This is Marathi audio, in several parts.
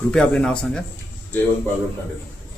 कृपया आपले नाव सांगा. जयवंत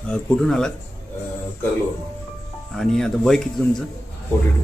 अ, कुठून आलात? करलवर आणि आता वय किती तुमचं? Forty two.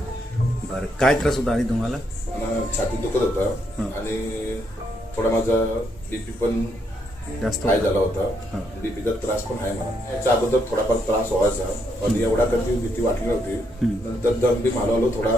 बरं काय त्रास होता आधी तुम्हाला? मला छाती दुखत होता. आणि थोडा माझा बीपी पण जास्त हाय होता? झाला होता. बीपीचा त्रास पण आहे मला. याच्या अगोदर थोडाफार त्रास व्हायचा. पण एवढा कधी भीती वाटली नव्हती. नंतर दम बी मला आलो थोडा.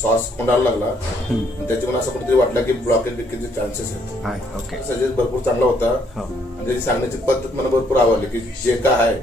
श्वास कोंडायला लागला. आणि त्याची मला असं कुठेतरी वाटलं की ब्लॉकेज बिकेजचे चान्सेस आहेत. हाय ओके सजेस्ट भरपूर चांगला होता. हो. आणि त्याची सांगण्याची पद्धत मला भरपूर आवडली की जे काय आहे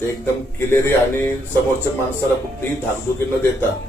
ते एकदम क्लिअरी आणि समोरच्या माणसाला कुठलीही धाकधुकी न देता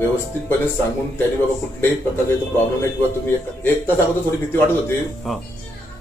व्यवस्थितपणे सांगून त्यांनी बाबा कुठल्याही प्रकारचा प्रॉब्लेम नाही किंवा तुम्ही एका- तास अगोदर थोडी भीती वाटत होती. हो.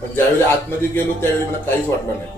पण ज्यावेळी आतमध्ये गेलो त्यावेळी मला काहीच वाटलं नाही.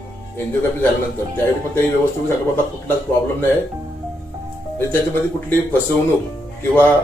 एन्जिओग्राफी झाल्यानंतर. त्यावेळी पण त्याही व्यवस्थित सांगलं बाबा कुठलाच प्रॉब्लेम नाही. म्हणजे त्याच्यामध्ये कुठलीही फसवणूक किंवा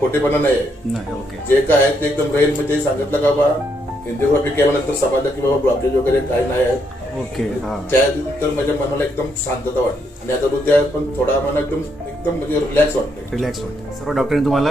खोटेपणा नाही आहे. ओके. जे काय आहे ते एकदम रेल मध्ये सांगितलं का बाबा एन्जिओग्राफी केल्यानंतर समजलं की बाबा ब्लॉकेज वगैरे काही नाही आहे. ओके हा. त्यानंतर माझ्या मनाला एकदम शांतता वाटली. आणि आता हृदय पण थोडा मला एकदम एकदम म्हणजे रिलॅक्स वाटते रिलॅक्स वाटतं सर्व डॉक्टरांनी तुम्हाला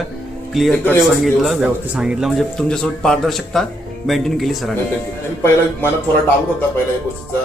क्लिअर कट सांगितलं व्यवस्थित. सांगितलं. म्हणजे तुमच्यासोबत पारदर्शकता मेंटेन केली सरांनी. आणि पहिला मला थोडा डाऊट होता पहिला या गोष्टीचा.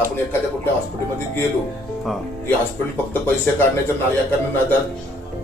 आपण एखाद्या कुठल्या हॉस्पिटलमध्ये गेलो. हा. की हॉस्पिटल फक्त पैसे काढण्याच्या या कारणात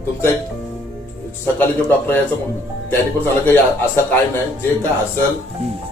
तुमचा एक सकाळी जो डॉक्टर यायचं म्हणून. त्यांनी पण सांगितलं की असं काय नाही जे काय असेल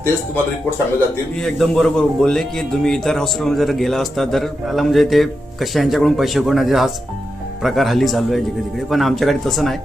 तेच तुम्हाला रिपोर्ट सांगले जातील. मी एकदम बरोबर बोलले की तुम्ही इतर हॉस्पिटलमध्ये जर गेला असता तर त्याला म्हणजे ते कशा यांच्याकडून पैसे उकळण्याचे हाच प्रकार हल्ली चालू आहे जिकडे तिकडे. पण आमच्याकडे तसं नाही.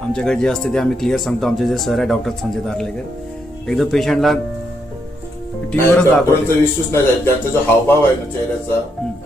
आमच्याकडे जे असते ते आम्ही क्लिअर सांगतो. आमचे जे सर आहे डॉक्टर संजय दार्लेकर. एकदम पेशंटला टीव्हीवरच डॉक्टरांचा दाखवते विश्वास नाही जाईल त्यांचा जो हावभाव आहे ना चेहऱ्याचा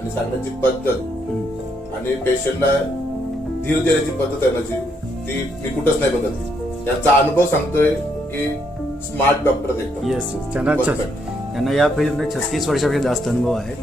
आणि सांगण्याची पद्धत आणि पेशंटला धीर देण्याची पद्धत आहे ना जी ती मी कुठंच नाही बघत. त्यांचा अनुभव सांगतोय की स्मार्ट डॉक्टर एकदम येस त्यांना या फील्डमध्ये छत्तीस वर्षापेक्षा जास्त अनुभव आहेत.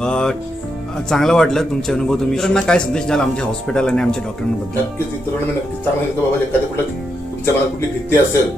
अं, चांगलं वाटलं तुमचे अनुभव तुम्ही इतरांना काय संदेश द्याल आमच्या हॉस्पिटल आणि आमच्या डॉक्टरांबद्दल नक्कीच इतरांना मी नक्कीच चांगलं सांगतो बाबा एखाद्या कुठलं तुमच्या मनात कुठली भीती असेल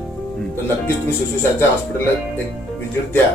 तर नक्कीच तुम्ही सुश्रुषाच्या हॉस्पिटलला एक व्हिजिट द्या.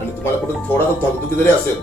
आणि तुम्हाला कुठं थोडा धगधुकी जरी असेल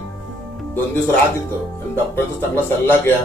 दोन दिवस राहा तिथं आणि डॉक्टरांचा चांगला सल्ला घ्या.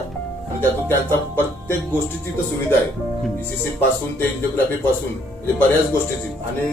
आणि त्यातून त्यांचा प्रत्येक गोष्टीची इथं सुविधा आहे. बीसीसी पासून ते एन्जिओग्राफी पासून म्हणजे बऱ्याच गोष्टीची. आणि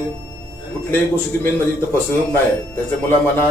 कुठल्याही गोष्टीची मेन म्हणजे इथं फसवणूक नाही आहे. त्याच्यामुळे मना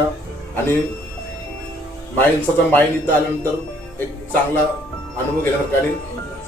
आणि माइंडचा माइंड इथं आल्यानंतर एक चांगला अनुभव घेण्यासारखा आणि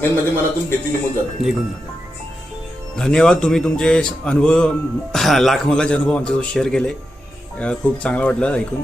मेन म्हणजे मनातून भीती निघून जाते. निघून. धन्यवाद तुम्ही तुमचे अनुभव लाख मोलाचे अनुभव आमच्यासोबत शेअर केले. खूप चांगलं वाटलं ऐकून.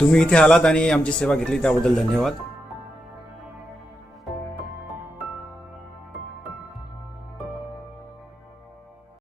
तुम्ही इथे आलात आणि आमची सेवा घेतली त्याबद्दल धन्यवाद.